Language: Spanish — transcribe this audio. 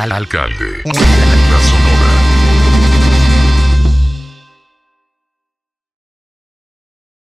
al alcalde.